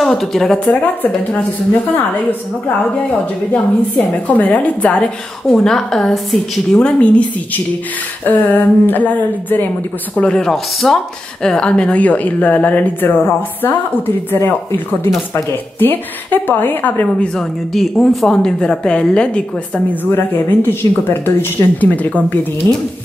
Ciao a tutti ragazzi e ragazze, bentornati sul mio canale, io sono Claudia e oggi vediamo insieme come realizzare una uh, Sicili, una mini Sicili. Uh, la realizzeremo di questo colore rosso, uh, almeno io il, la realizzerò rossa, utilizzerò il cordino spaghetti e poi avremo bisogno di un fondo in vera pelle di questa misura che è 25 x 12 cm con piedini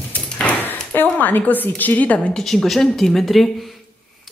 e un manico Sicili da 25 cm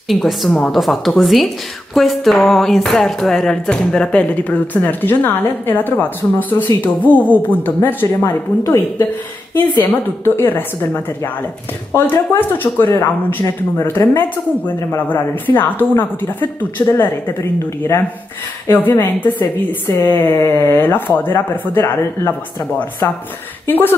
in questo modo, fatto così. Questo inserto è realizzato in vera pelle di produzione artigianale e la trovate sul nostro sito www.merceriamari.it insieme a tutto il resto del materiale. Oltre a questo ci occorrerà un uncinetto numero 3,5 con cui andremo a lavorare il filato, una cutina fettuccia della rete per indurire e ovviamente se, vi, se la fodera per foderare la vostra borsa. In questo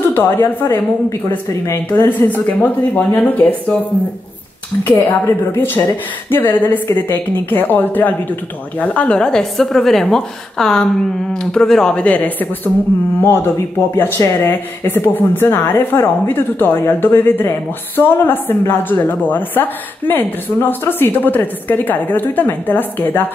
tutorial faremo un piccolo esperimento, nel senso che molti di voi mi hanno chiesto che avrebbero piacere di avere delle schede tecniche oltre al video tutorial. Allora adesso proveremo a um, proverò a vedere se questo modo vi può piacere e se può funzionare. Farò un video tutorial dove vedremo solo l'assemblaggio della borsa mentre sul nostro sito potrete scaricare gratuitamente la scheda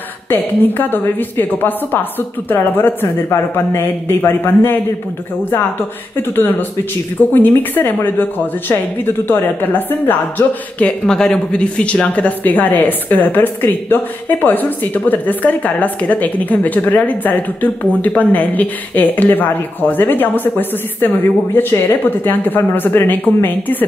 tecnica dove vi spiego passo passo tutta la lavorazione pannelli, dei vari pannelli il punto che ho usato e tutto nello specifico. Quindi mixeremo le due cose cioè il video tutorial per l'assemblaggio che magari magari un po' più difficile anche da spiegare eh, per scritto e poi sul sito potrete scaricare la scheda tecnica invece per realizzare tutto il punto, i pannelli e le varie cose. Vediamo se questo sistema vi può piacere, potete anche farmelo sapere nei commenti se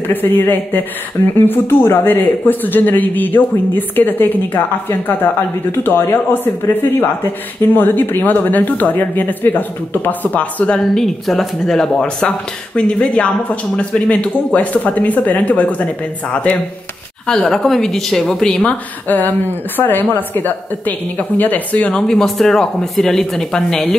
preferirete um, in futuro avere questo genere di video, quindi scheda tecnica affiancata al video tutorial o se preferivate il modo di prima dove nel tutorial viene spiegato tutto passo passo dall'inizio alla fine della borsa. Quindi vediamo, facciamo un esperimento con questo, fatemi sapere anche voi cosa ne pensate. Allora, come vi dicevo prima, ehm, faremo la scheda tecnica, quindi adesso io non vi mostrerò come si realizzano i pannelli,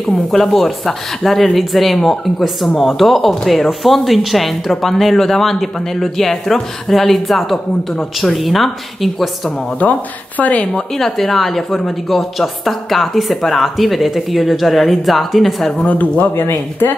comunque la borsa la realizzeremo in questo modo, ovvero fondo in centro, pannello davanti e pannello dietro, realizzato appunto nocciolina, in questo modo. Faremo i laterali a forma di goccia staccati, separati, vedete che io li ho già realizzati, ne servono due ovviamente,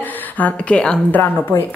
che andranno poi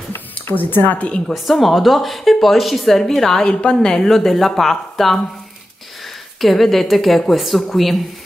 posizionati in questo modo e poi ci servirà il pannello della patta che vedete che è questo qui.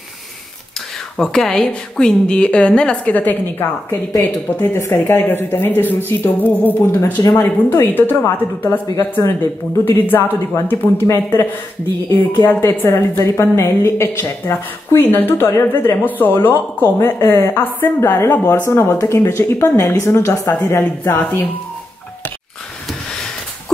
Ok? Quindi eh, nella scheda tecnica che ripeto potete scaricare gratuitamente sul sito www.mercediamari.it trovate tutta la spiegazione del punto utilizzato di quanti punti mettere di eh, che altezza realizzare i pannelli eccetera. Qui nel tutorial vedremo solo come eh, assemblare la borsa una volta che invece i pannelli sono già stati realizzati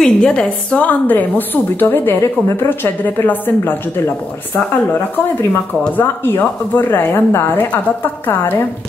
quindi adesso andremo subito a vedere come procedere per l'assemblaggio della borsa. Allora come prima cosa io vorrei andare ad attaccare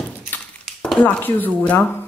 la chiusura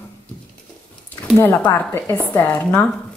nella parte esterna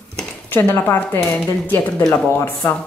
cioè nella parte del dietro della borsa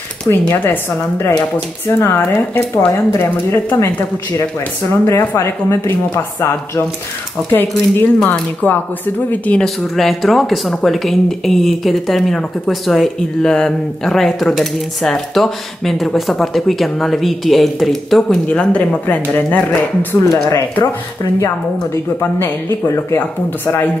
quindi adesso l'andrei a posizionare e poi andremo direttamente a cucire questo. Lo andrei a fare come primo passaggio. Ok? Quindi il manico ha queste due vitine sul retro che sono quelle che, che determinano che questo è il um, retro dell'inserto mentre questa parte qui che non ha le viti è il dritto. Quindi l'andremo a prendere re, sul retro. Prendiamo uno dei due pannelli quello che appunto sarà il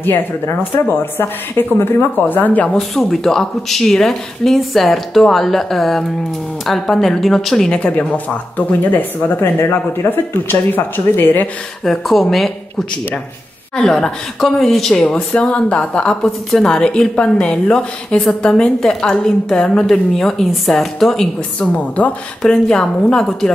dietro della nostra borsa e come prima cosa andiamo subito a cucire l'inserto al um, Ehm, al pannello di noccioline che abbiamo fatto. Quindi adesso vado a prendere l'ago di la e vi faccio vedere eh, come cucire allora, come vi dicevo, sono andata a posizionare il pannello esattamente all'interno del mio inserto, in questo modo. Prendiamo una gottina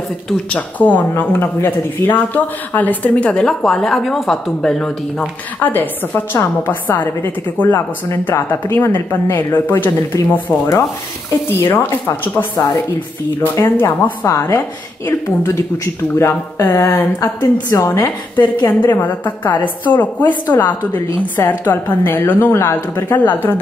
fettuccia con una cugliata di filato, all'estremità della quale abbiamo fatto un bel nodino. Adesso facciamo passare, vedete che con l'ago sono entrata prima nel pannello e poi già nel primo foro, e tiro e faccio passare il filo e andiamo a fare il punto di cucitura. Eh, attenzione perché andremo ad attaccare solo questo lato dell'inserto al pannello non l'altro perché all'altro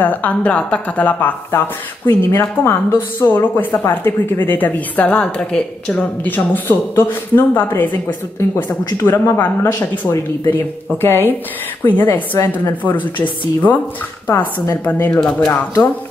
andrà attaccata la patta. Quindi mi raccomando solo questa parte qui che vedete a vista. L'altra che ce l'ho diciamo sotto non va presa in, questo, in questa cucitura ma vanno lasciati fuori liberi ok? Quindi adesso entro nel foro successivo passo nel pannello lavorato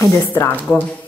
ed estraggo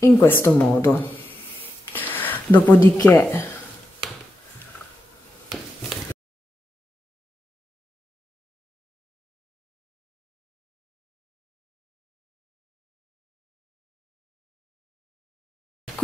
in questo modo. Dopodiché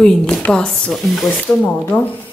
quindi passo in questo modo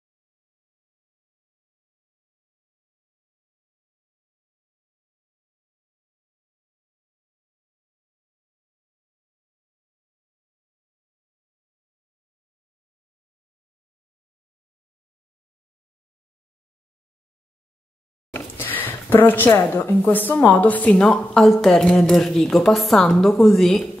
procedo in questo modo fino al termine del rigo passando così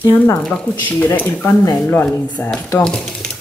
e andando a cucire il pannello all'inserto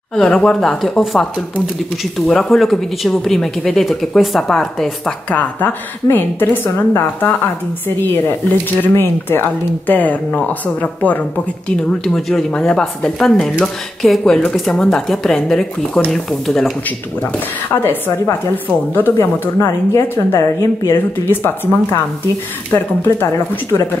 Allora, guardate, ho fatto il punto di cucitura, quello che vi dicevo prima è che vedete che questa parte è staccata, mentre sono andata ad inserire leggermente all'interno, a sovrapporre un pochettino l'ultimo giro di maglia bassa del pannello, che è quello che siamo andati a prendere qui con il punto della cucitura. Adesso, arrivati al fondo, dobbiamo tornare indietro e andare a riempire tutti gli spazi mancanti per completare la cucitura e per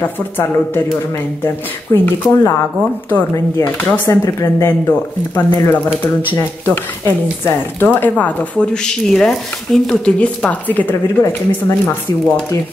rafforzarla ulteriormente. Quindi con l'ago torno indietro, sempre prendendo il pannello lavorato l'uncinetto e l'inserto e vado a fuoriuscire in tutti gli spazi che tra virgolette mi sono rimasti vuoti.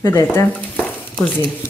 Vedete? Così.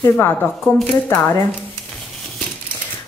E vado a completare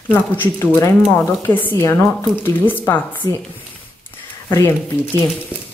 la cucitura in modo che siano tutti gli spazi riempiti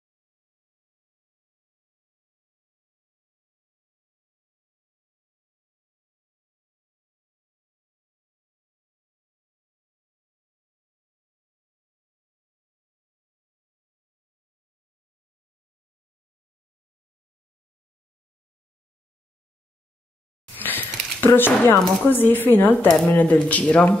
procediamo così fino al termine del giro.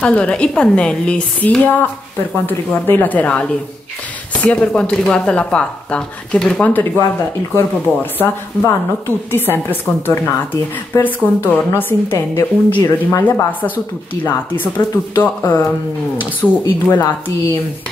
Allora i pannelli sia per quanto riguarda i laterali sia per quanto riguarda la patta che per quanto riguarda il corpo borsa vanno tutti sempre scontornati. Per scontorno si intende un giro di maglia bassa su tutti i lati soprattutto ehm, sui due lati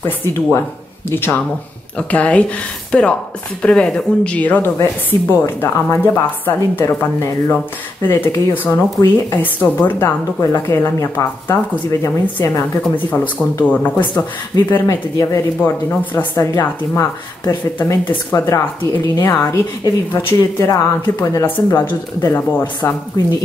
questi due diciamo ok? Però si prevede un giro dove si borda a maglia bassa l'intero pannello. Vedete che io sono qui e sto bordando quella che è la mia patta così vediamo insieme anche come si fa lo scontorno. Questo vi permette di avere i bordi non frastagliati ma perfettamente squadrati e lineari e vi faciliterà anche poi nell'assemblaggio della borsa. Quindi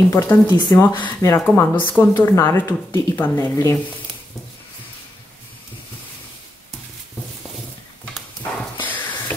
importantissimo mi raccomando scontornare tutti i pannelli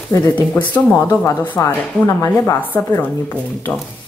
vedete in questo modo vado a fare una maglia bassa per ogni punto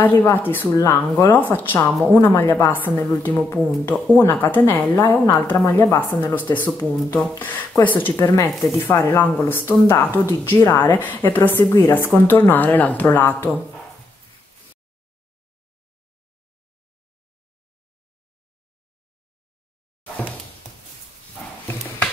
arrivati sull'angolo facciamo una maglia bassa nell'ultimo punto una catenella e un'altra maglia bassa nello stesso punto. Questo ci permette di fare l'angolo stondato di girare e proseguire a scontornare l'altro lato.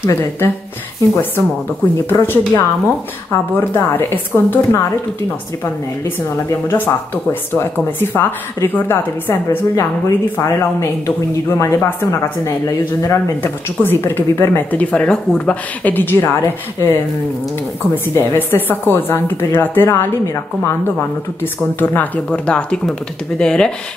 Vedete in questo modo. Quindi procediamo a bordare e scontornare tutti i nostri pannelli. Se non l'abbiamo già fatto questo è come si fa. Ricordatevi sempre sugli angoli di fare l'aumento quindi due maglie basse e una catenella. Io generalmente faccio così perché vi permette di fare la curva e di girare ehm, come si deve. Stessa cosa anche per i laterali mi raccomando vanno tutti scontornati e bordati come potete vedere.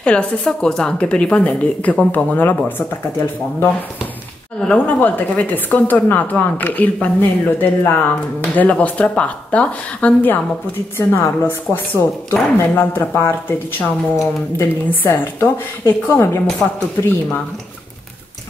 E la stessa cosa anche per i pannelli che compongono la borsa attaccati al fondo allora, una volta che avete scontornato anche il pannello della, della vostra patta, andiamo a posizionarlo qua sotto, nell'altra parte, diciamo, dell'inserto e come abbiamo fatto prima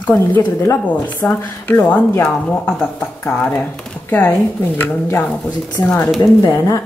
con il dietro della borsa, lo andiamo ad attaccare, ok? Quindi lo andiamo a posizionare ben bene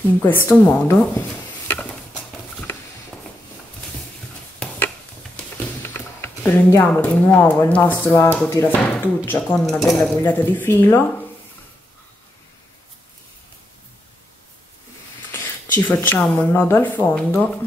in questo modo prendiamo di nuovo il nostro ago tirafettuccia con una bella gugliata di filo. Ci facciamo il nodo al fondo.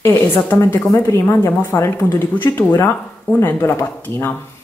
E esattamente come prima andiamo a fare il punto di cucitura unendo la pattina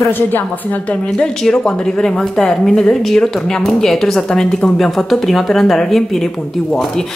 procediamo fino al termine del giro quando arriveremo al termine del giro torniamo indietro esattamente come abbiamo fatto prima per andare a riempire i punti vuoti.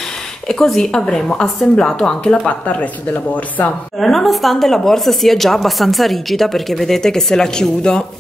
E così avremo assemblato anche la patta al resto della borsa. Allora, nonostante la borsa sia già abbastanza rigida perché vedete che se la chiudo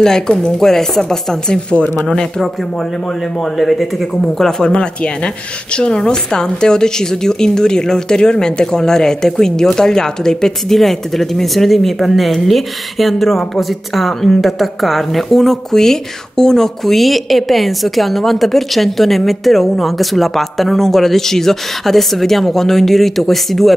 lei comunque resta abbastanza in forma non è proprio molle molle molle vedete che comunque la forma la tiene. Ciò nonostante ho deciso di indurirla ulteriormente con la rete quindi ho tagliato dei pezzi di rete della dimensione dei miei pannelli e andrò ad attaccarne uno qui uno qui e penso che al 90% ne metterò uno anche sulla patta non ho ancora deciso. Adesso vediamo quando ho indurito questi due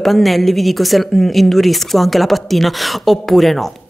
pannelli vi dico se mm, indurisco anche la pattina oppure no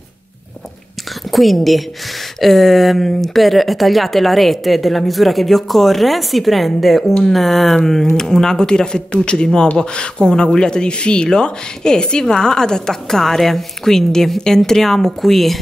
quindi ehm, per tagliate la rete della misura che vi occorre si prende un, um, un ago tirafettuccio di nuovo con una gugliata di filo e si va ad attaccare. Quindi entriamo qui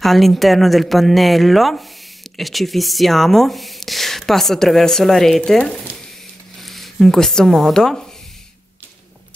all'interno del pannello e ci fissiamo. Passo attraverso la rete in questo modo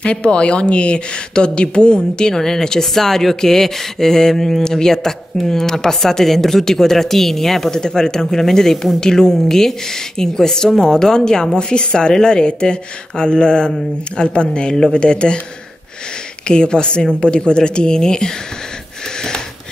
e poi ogni tot di punti non è necessario che ehm, vi attac- mm, passate dentro tutti i quadratini, eh, potete fare tranquillamente dei punti lunghi. In questo modo andiamo a fissare la rete al, um, al pannello, vedete che io passo in un po' di quadratini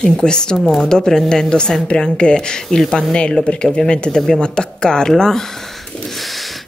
in questo modo prendendo sempre anche il pannello perché ovviamente dobbiamo attaccarla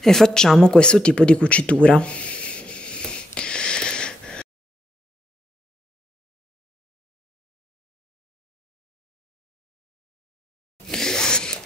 e facciamo questo tipo di cucitura.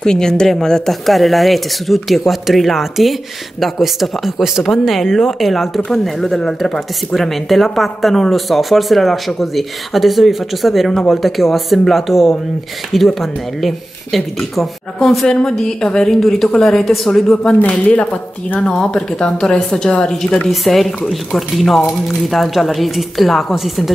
Quindi andremo ad attaccare la rete su tutti e quattro i lati da questo, questo pannello e l'altro pannello dall'altra parte sicuramente. La patta non lo so forse la lascio così. Adesso vi faccio sapere una volta che ho assemblato i due pannelli e vi dico. Confermo di aver indurito con la rete solo i due pannelli la pattina no perché tanto resta già rigida di sé il, il cordino gli dà già la, la consistenza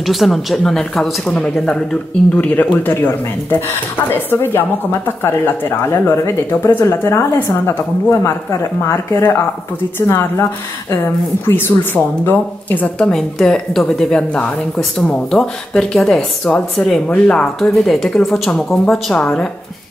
giusta non, non, è il caso secondo me di andarlo a indurire ulteriormente. Adesso vediamo come attaccare il laterale allora vedete ho preso il laterale sono andata con due marker, marker a posizionarla ehm, qui sul fondo esattamente dove deve andare in questo modo perché adesso alzeremo il lato e vedete che lo facciamo combaciare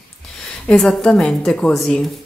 esattamente così.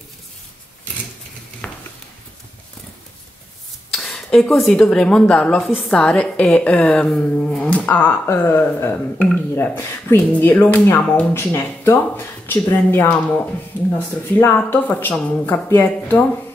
E così dovremo andarlo a fissare e ehm, a ehm, unire. Quindi lo uniamo a uncinetto ci prendiamo il nostro filato facciamo un cappietto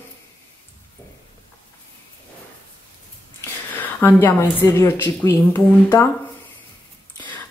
andiamo a inserirci qui in punta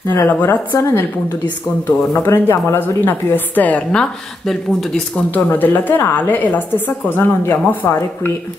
nella lavorazione nel punto di scontorno. Prendiamo la solina più esterna del punto di scontorno del laterale e la stessa cosa lo andiamo a fare qui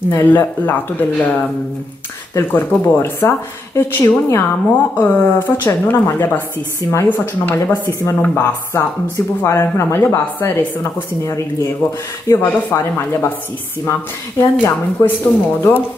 nel lato del, del corpo borsa e ci uniamo uh, facendo una maglia bassissima. Io faccio una maglia bassissima non bassa. Si può fare anche una maglia bassa e resta una costina in rilievo. Io vado a fare maglia bassissima. E andiamo in questo modo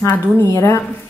ad unire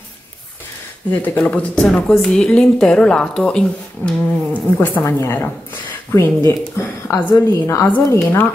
vedete che lo posiziono così l'intero lato in, in questa maniera. Quindi asolina asolina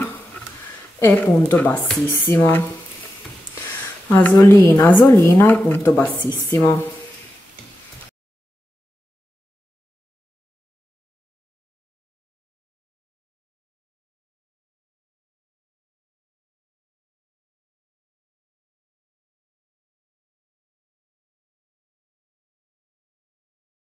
e punto bassissimo asolina asolina e punto bassissimo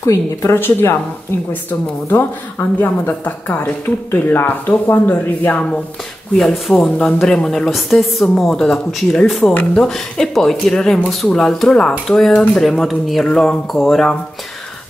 quindi procediamo in questo modo. Andiamo ad attaccare tutto il lato. Quando arriviamo qui al fondo andremo nello stesso modo da cucire il fondo e poi tireremo su l'altro lato e andremo ad unirlo ancora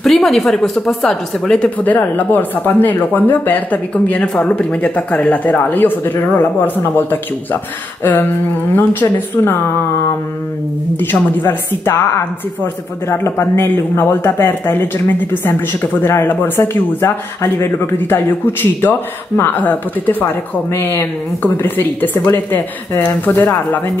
Prima di fare questo passaggio, se volete foderare la borsa a pannello quando è aperta, vi conviene farlo prima di attaccare il laterale. Io fodererò la borsa una volta chiusa. Um, non c'è nessuna, diciamo, diversità, anzi forse foderarla a pannello una volta aperta è leggermente più semplice che foderare la borsa chiusa a livello proprio di taglio cucito, ma uh, potete fare come, come, preferite. Se volete eh, foderarla avendo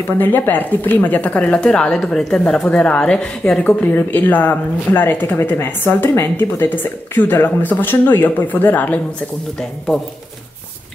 i pannelli aperti, prima di attaccare il laterale dovrete andare a foderare e a ricoprire la, la rete che avete messo altrimenti potete chiuderla come sto facendo io e poi foderarla in un secondo tempo.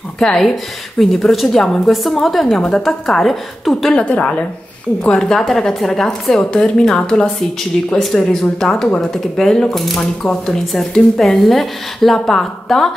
Ok? Quindi procediamo in questo modo e andiamo ad attaccare tutto il laterale. Guardate ragazzi e ragazze ho terminato la Sicily questo è il risultato. Guardate che bello con il manicotto l'inserto in pelle. La patta.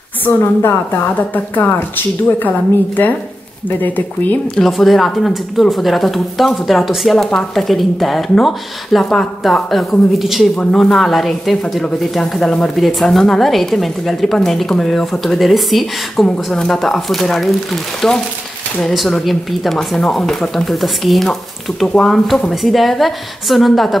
Sono andata ad attaccarci due calamite vedete qui l'ho foderata innanzitutto l'ho foderata tutta ho foderato sia la patta che l'interno. La patta eh, come vi dicevo non ha la rete infatti lo vedete anche dalla morbidezza non ha la rete mentre gli altri pannelli come vi avevo fatto vedere sì. Comunque sono andata a foderare il tutto adesso l'ho riempita ma se no ho fatto anche il taschino tutto quanto come si deve. Sono andata a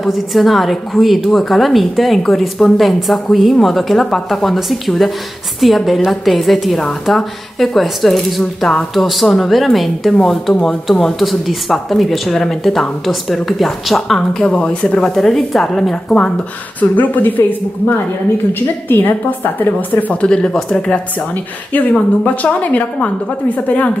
posizionare qui due calamite in corrispondenza qui in modo che la patta quando si chiude stia bella tesa e tirata. E questo è il risultato. Sono veramente molto molto molto soddisfatta. Mi piace veramente tanto. Spero che piaccia anche a voi. Se provate a realizzarla mi raccomando sul gruppo di facebook Maria l'amica uncinettina e postate le vostre foto delle vostre creazioni. Io vi mando un bacione mi raccomando fatemi sapere anche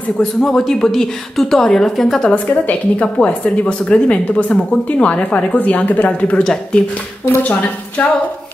se questo nuovo tipo di tutorial affiancato alla scheda tecnica può essere di vostro gradimento possiamo continuare a fare così anche per altri progetti. Un bacione. Ciao